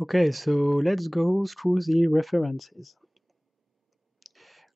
Okay, so let's go through the references.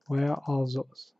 Where are those?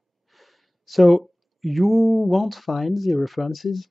So you won't find the references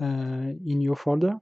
uh, in your folder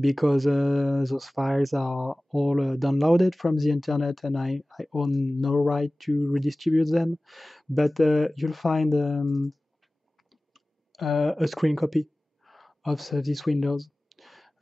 because uh, those files are all uh, downloaded from the internet and I, I own no right to redistribute them. But uh, you'll find um, uh, a screen copy of these windows.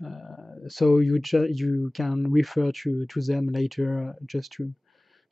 Uh, so you you can refer to, to them later just to,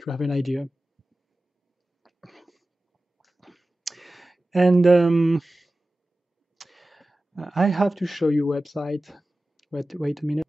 to have an idea. And um, I have to show you website. Wait, wait a minute.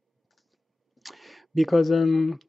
Because um,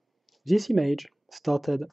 this image started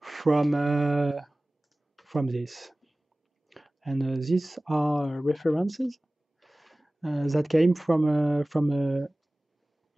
from uh, from this, and uh, these are references uh, that came from uh, from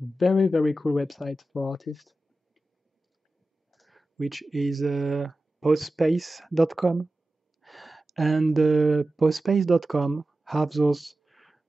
very very cool website for artists, which is uh, posespace.com and uh, posespace.com have those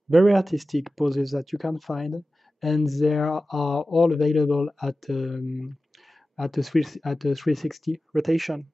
very artistic poses that you can find. And they are all available at um, at a, three, at a 360 rotation.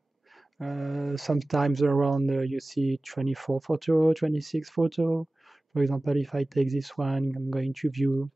Uh, sometimes around uh, you see 24 photo 26 photo. For example if I take this one I'm going to view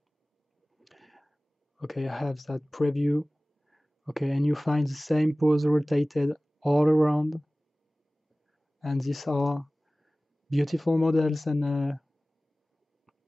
okay I have that preview. Okay and you find the same pose rotated all around. And these are beautiful models and uh,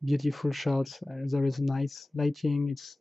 beautiful shots. And there is nice lighting. It's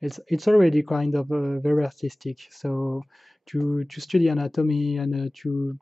it's it's already kind of uh, very artistic. So to to study anatomy and uh, to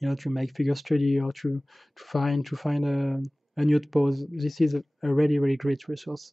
you know to make figure study or to to find to find a, a nude pose this is a, a really really great resource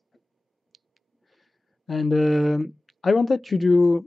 and um, I wanted to do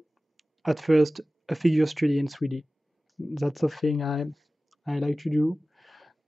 at first a figure study in 3D that's a thing I I like to do.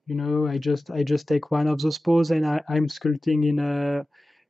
You know, I just I just take one of those poses and I, I'm sculpting in a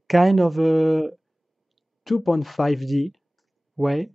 kind of a 2.5D way.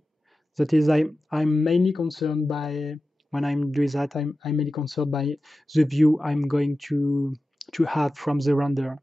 That is, I I'm mainly concerned by when I'm doing that. I'm I'm mainly concerned by the view I'm going to to have from the render,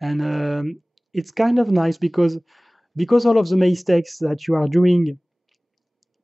and um, it's kind of nice because because all of the mistakes that you are doing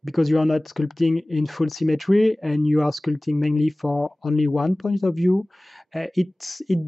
because you are not sculpting in full symmetry and you are sculpting mainly for only one point of view, uh, it it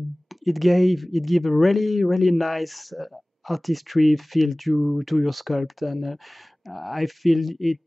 it gave it gave a really really nice uh, artistry feel to to your sculpt, and uh, I feel it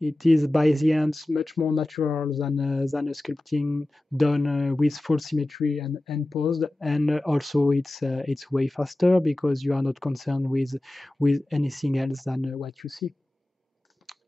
it is by the end much more natural than uh, than a sculpting done uh, with full symmetry and, and posed and uh, also it's it's way faster because you are not concerned with with anything else than what you see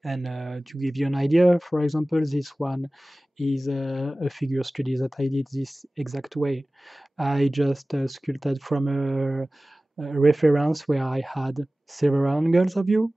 and uh, to give you an idea, for example, this one is a, figure study that I did this exact way. I just uh, sculpted from a, a, reference where I had several angles of view.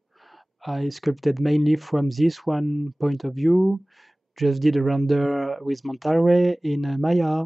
I sculpted mainly from this one point of view, just did a render with Mental in uh, Maya,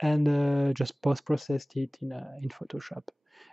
and uh, just post-processed it in, uh, in Photoshop.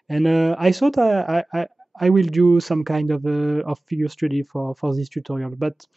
And uh, I thought I, I, I will do some kind of a of figure study for for this tutorial, but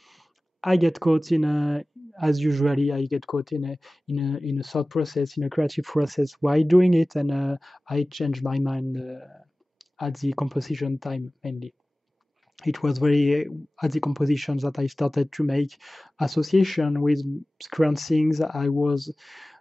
I get caught in a as usually I get caught in a in a in a thought process in a creative process while doing it, and uh, I change my mind uh, at the composition time mainly. It was very at the compositions that I started to make association with current things I was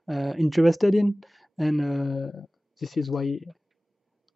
uh, interested in, and uh, this is why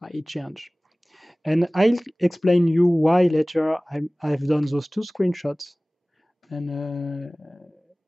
I changed. And I'll explain you why later i have done those two screenshots. And uh,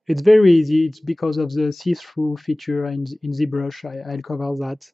it's very easy. It's because of the see-through feature in, in ZBrush. I, will cover that,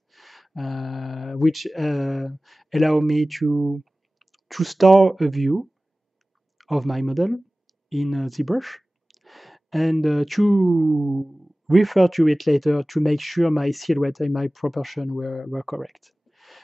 uh, which uh, allow me to to store a view of my model in uh, ZBrush and uh, to refer to it later to make sure my silhouette and my proportion were, were correct.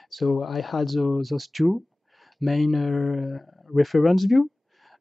So I had those, those two main uh, reference view.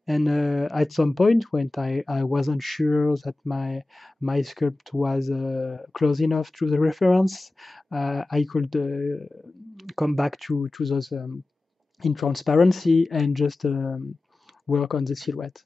And uh, at some point when I, I wasn't sure that my my sculpt was uh, close enough to the reference, I could come back to, to those um, in transparency and just um, work on the silhouette.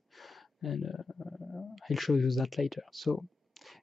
And uh, I'll show you that later. So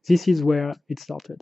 this is where it started.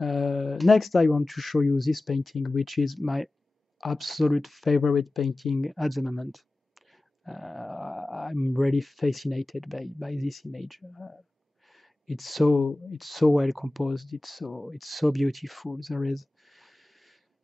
Uh, next, I want to show you this painting, which is my absolute favorite painting at the moment. uh, I'm really fascinated by by this image. Uh, it's so it's so well composed. It's so it's so beautiful. There is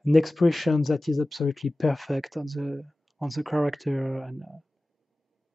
an expression that is absolutely perfect on the on the character, and uh,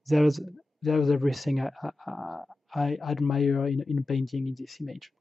there's there's everything I, I, I admire in in painting in this image.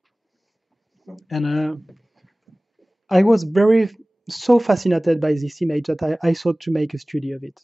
And uh, I was very so fascinated by this image that I, I thought to make a study of it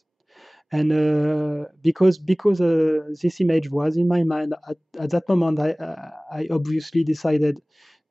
and uh, because because uh, this image was in my mind at, at that moment I, uh, I obviously decided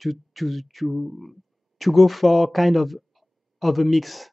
to to to to go for kind of of a mix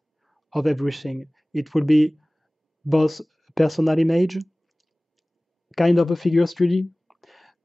of everything. It would be both personal image kind of a figure study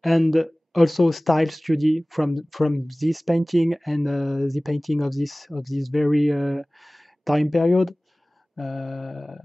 and also style study from from this painting and uh, the painting of this of this very uh, time period. Uh,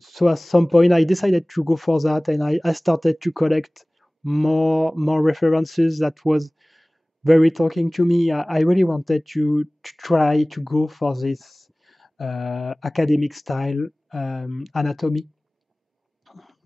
so at some point I decided to go for that and I, I started to collect more more references that was very talking to me. I, I really wanted to, to try to go for this uh, academic style um, anatomy.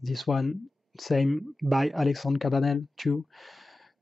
This one, same by Alexandre Cabanel too,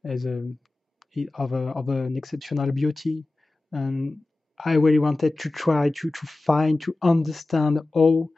as a of, a, of an exceptional beauty. And I really wanted to try to, to find, to understand how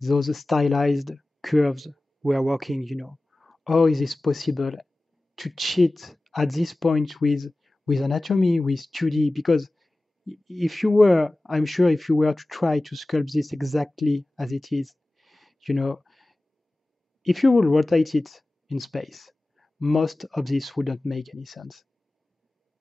those stylized curves were working, you know. How is it possible to cheat at this point with with anatomy, with 2D? Because if you were, I'm sure if you were to try to sculpt this exactly as it is, you know, if you would rotate it in space, most of this wouldn't make any sense.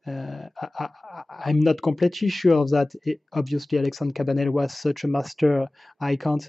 Uh, I, am not completely sure of that it, obviously Alexandre Cabanel was such a master. I can't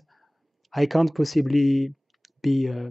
I can't possibly be uh,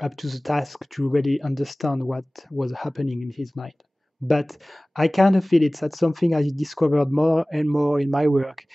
up to the task to really understand what was happening in his mind. But I kind of feel it's that something I discovered more and more in my work.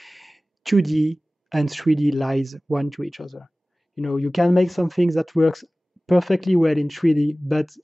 2D and 3D lies one to each other. You know, you can make something that works perfectly well in 3D, but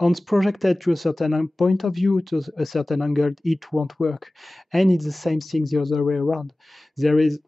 once projected to a certain point of view, to a certain angle, it won't work. And it's the same thing the other way around. There is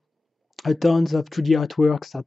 a tons of 2D artworks that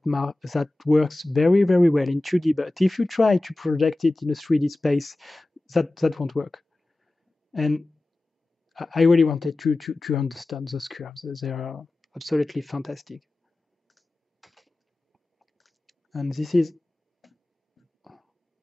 that works very very well in 2D, but if you try to project it in a 3D space, that that won't work. And I really wanted to to to understand those curves. They are absolutely fantastic. And this is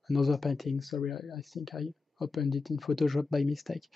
another painting. Sorry, I, I think I opened it in Photoshop by mistake.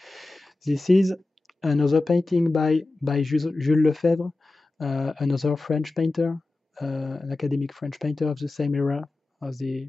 This is another painting by by Jules Lefebvre uh, another French painter, uh, an academic French painter of the same era of the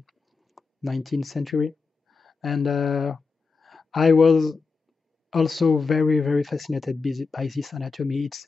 19th century. And uh, I was also very, very fascinated by this anatomy. It's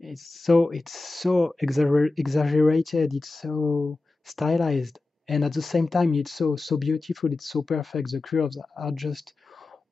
it's so it's so exagger exaggerated. It's so stylized, and at the same time, it's so so beautiful. It's so perfect. The curves are just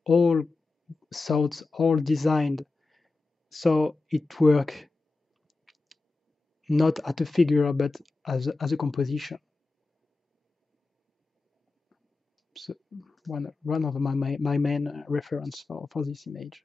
all thoughts, all designed, so it work not at a figure but as a, as a composition. So one one of my my, my main reference for, for this image.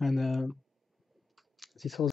And uh, this was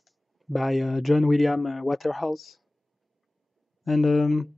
by uh, John William uh, Waterhouse. And um,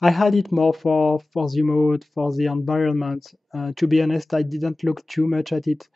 I had it more for, for the mode, for the environment. Uh, to be honest, I didn't look too much at it.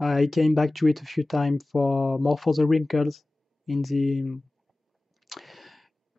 I came back to it a few times for more for the wrinkles in the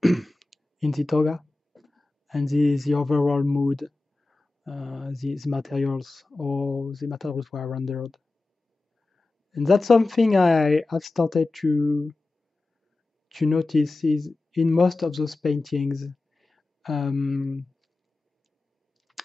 in the toga and the, the overall mood, uh, the, the materials or the materials were rendered. And that's something I have started to to notice is in most of those paintings, um,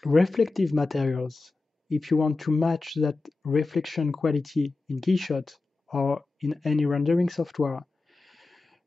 reflective materials if you want to match that reflection quality in Keyshot or in any rendering software,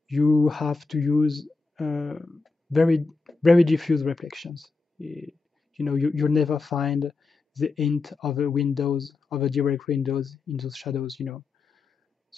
you have to use uh, very very diffuse reflections. You know, you, you'll never find the hint of a windows of a direct windows in those shadows. You know,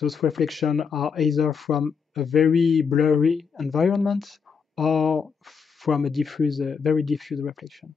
those reflections are either from a very blurry environment or from a diffuse, very diffuse reflection.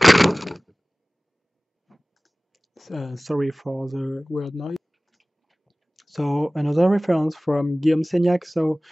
Uh, sorry for the weird noise. So another reference from Guillaume Seignac. So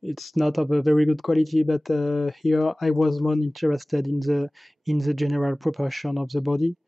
it's not of a very good quality, but uh, here I was more interested in the in the general proportion of the body,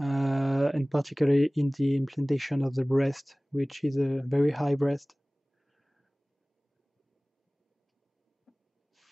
uh, and particularly in the implantation of the breast, which is a very high breast.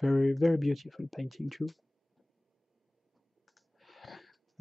Very very beautiful painting too.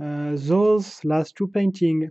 Uh, those last two paintings,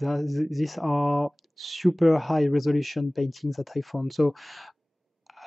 these are super high resolution paintings that I found. So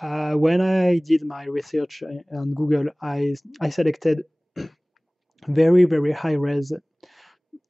uh, when I did my research uh, on Google, I, I selected very, very high res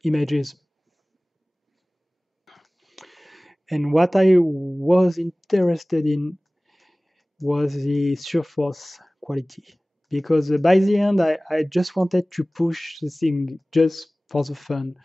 images. And what I was interested in was the surface quality because by the end I, I just wanted to push the thing just for the fun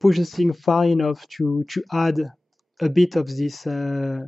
push the thing far enough to to add a bit of this uh,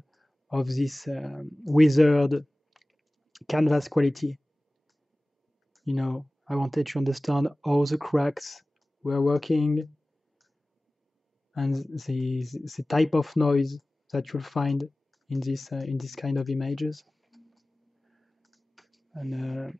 of this um, withered canvas quality. You know i wanted to understand how the cracks were working and the, the type of noise that you'll find in this uh, in this kind of images. And uh,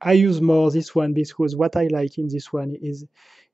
I use more this one because what I like in this one is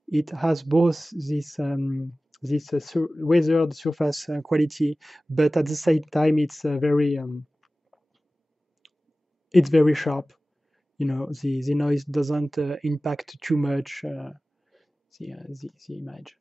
it has both this um, this uh, sur weathered surface uh, quality, but at the same time it's uh, very um, it's very sharp. You know, the the noise doesn't uh, impact too much uh, the, uh, the, the image,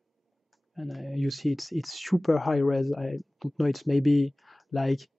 and you see it's it's super high res. I don't know, it's maybe like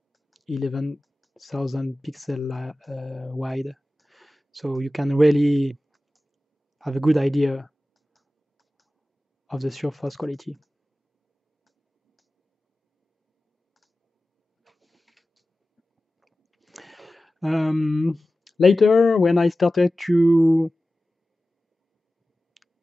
eleven thousand pixel wide so you can really have a good idea of the surface quality. Um, later, when I started to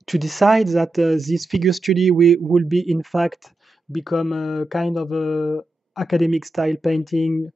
to decide that uh, this figure study will be in fact become a kind of a academic style painting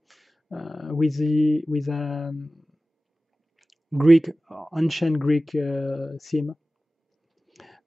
uh, with the with um, Greek, ancient Greek uh, theme.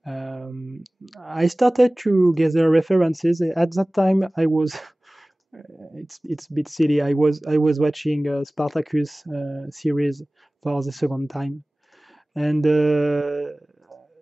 Um, I started to gather references. At that time, I was it's it's a bit silly. I was I was watching uh, Spartacus uh, series for the second time, and uh,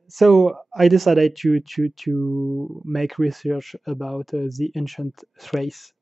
so I decided to to to make research about uh, the ancient Thrace,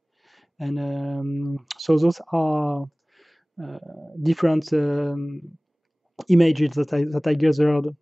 and um, so those are uh, different um, images that I that I gathered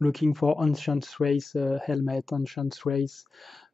looking for ancient Thrace uh, helmet, ancient Thrace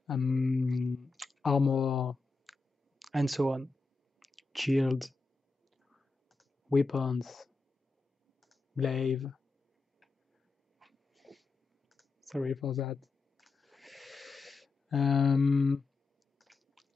um, armor, and so on, shield, weapons, glaive. Sorry for that. Um,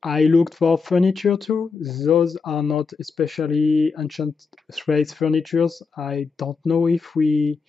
I looked for furniture too. Those are not especially ancient Thrace furnitures. I don't know if we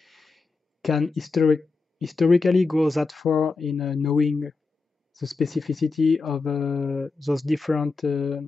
can historic, historically go that far in uh, knowing the specificity of uh, those different uh,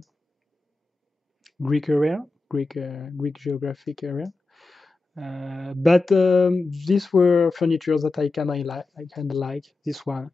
Greek area, Greek uh, Greek geographic area. Uh, but um, these were furniture that I kind of like. I kind of like this one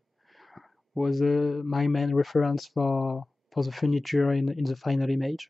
was uh, my main reference for for the furniture in, in the final image.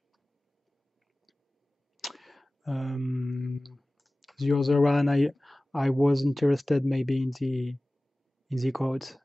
Um, the other one, I I was interested maybe in the in the codes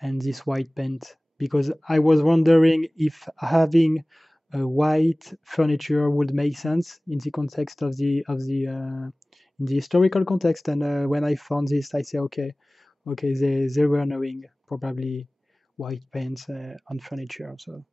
and this white paint because I was wondering if having a white furniture would make sense in the context of the of the uh, in the historical context. And uh, when I found this, I say, okay, okay, they they were knowing probably white paints uh, on furniture. So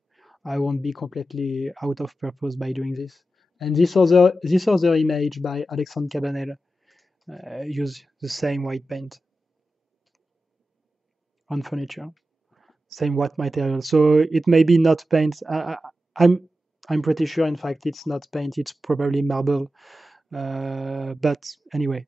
I won't be completely out of purpose by doing this. And this other this other image by Alexandre Cabanel uh, use the same white paint on furniture, same white material. So it may be not paint. I, I'm I'm pretty sure, in fact, it's not paint. It's probably marble. Uh, but anyway,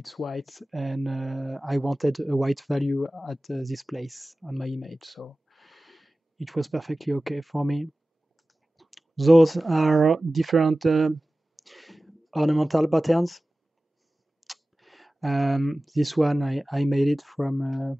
it's white and uh, I wanted a white value at uh, this place on my image so it was perfectly okay for me those are different uh, ornamental patterns Um, this one I, I made it from uh,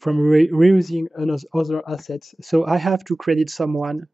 from re reusing other assets. So I have to credit someone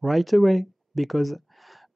right away because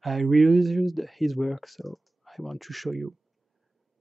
I reused his work. So I want to show you.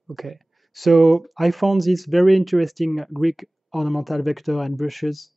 Okay, so I found this very interesting Greek ornamental vector and brushes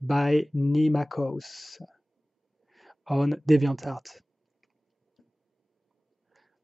by Nimakos on DeviantArt.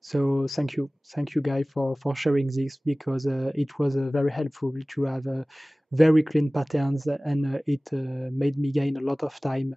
So thank you, thank you, Guy, for for sharing this because uh, it was uh, very helpful to have uh, very clean patterns, and uh, it uh, made me gain a lot of time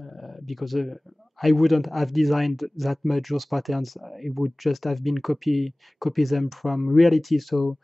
uh, because I wouldn't have designed that much those patterns. It would just have been copy copy them from reality. So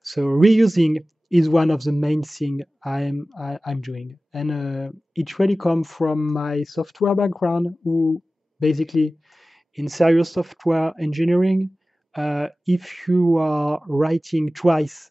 so reusing is one of the main thing I'm I, am i am doing, and it really come from my software background, who basically in serious software engineering, uh, if you are writing twice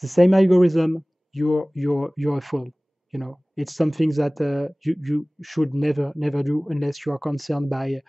the same algorithm, you're you're you're a fool. You know, it's something that uh, you you should never never do unless you are concerned by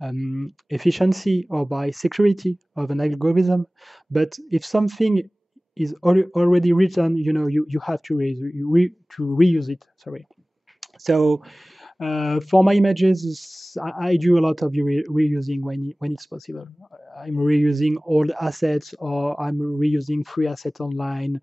um, efficiency or by security of an algorithm. But if something is al already written, you know, you, you have to, re to reuse it. Sorry. So uh, for my images, I, I, do a lot of re reusing when when it's possible. I'm reusing old assets, or I'm reusing free assets online.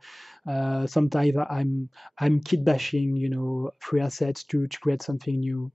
Uh, sometimes I'm I'm kit bashing, you know, free assets to to create something new.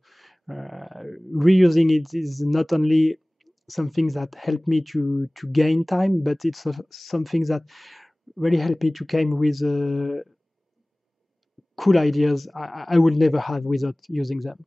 Uh, reusing it is not only something that helped me to to gain time, but it's something that really helped me to came with uh, cool ideas I, I would never have without using them.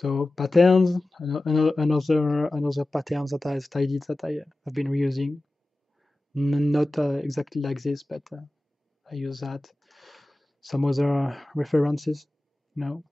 So patterns, another another patterns that I studied that I have been reusing. Not uh, exactly like this, but uh, I use that. Some other references, no.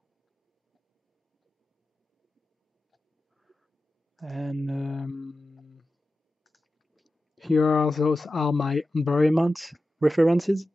And um, here are those are my environment references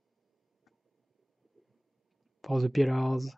for the pillars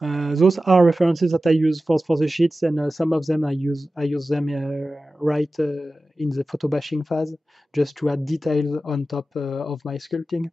Uh, those are references that I use for, for the sheets, and uh, some of them I use I use them uh, right uh, in the photo bashing phase, just to add details on top uh, of my sculpting.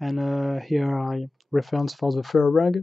And uh, here I reference for the fur rug,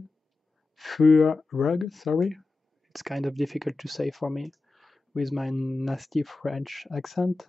fur rug. Sorry, it's kind of difficult to say for me with my nasty French accent.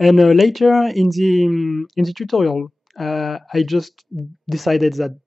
And later in the in the tutorial, uh, I just decided that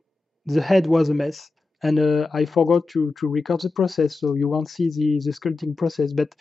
the head was a mess and uh, I forgot to, to record the process, so you won't see the, the sculpting process. But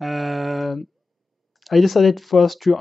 uh, I decided first to,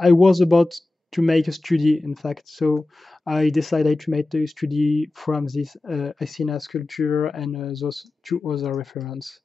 I was about to make a study, in fact, so I decided to make the study from this uh, Athena sculpture and uh, those two other reference.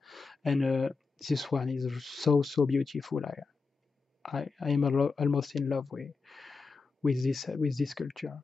And uh, this one is so, so beautiful. I, I, I am almost in love with with this with this sculpture.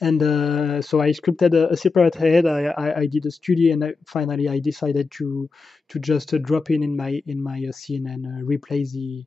And uh, so I sculpted a, a separate head. I, I, I, did a study, and I, finally I decided to to just uh, drop in in my in my uh, scene and uh, replace the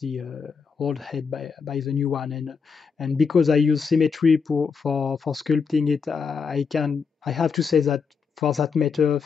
the uh, old head by by the new one. And and because I use symmetry for for, for sculpting it, uh, I can I have to say that for that matter,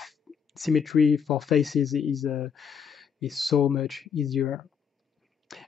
symmetry for faces is is so much easier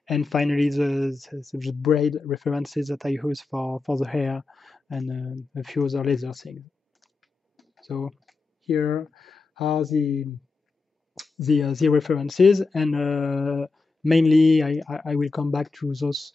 and finally the, the, the, braid references that I use for, for the hair and uh, a few other laser things. So here are the the, uh, the references and uh, mainly I, I will come back to those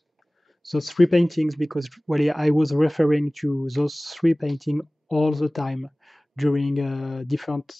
those three paintings because well I was referring to those three paintings all the time during uh, different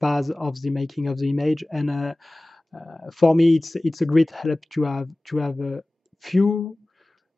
paths of the making of the image and uh, for me, it's it's a great help to have to have a few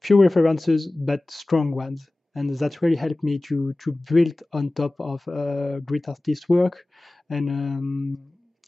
few references but strong ones, and that really helped me to to build on top of a great artist work, and um,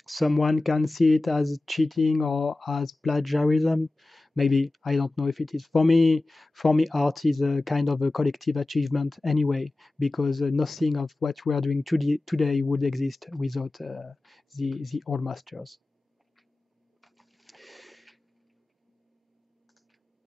someone can see it as cheating or as plagiarism. Maybe i don't know if it is. For me for me art is a kind of a collective achievement anyway because uh, nothing of what we are doing today, today would exist without uh, the the old masters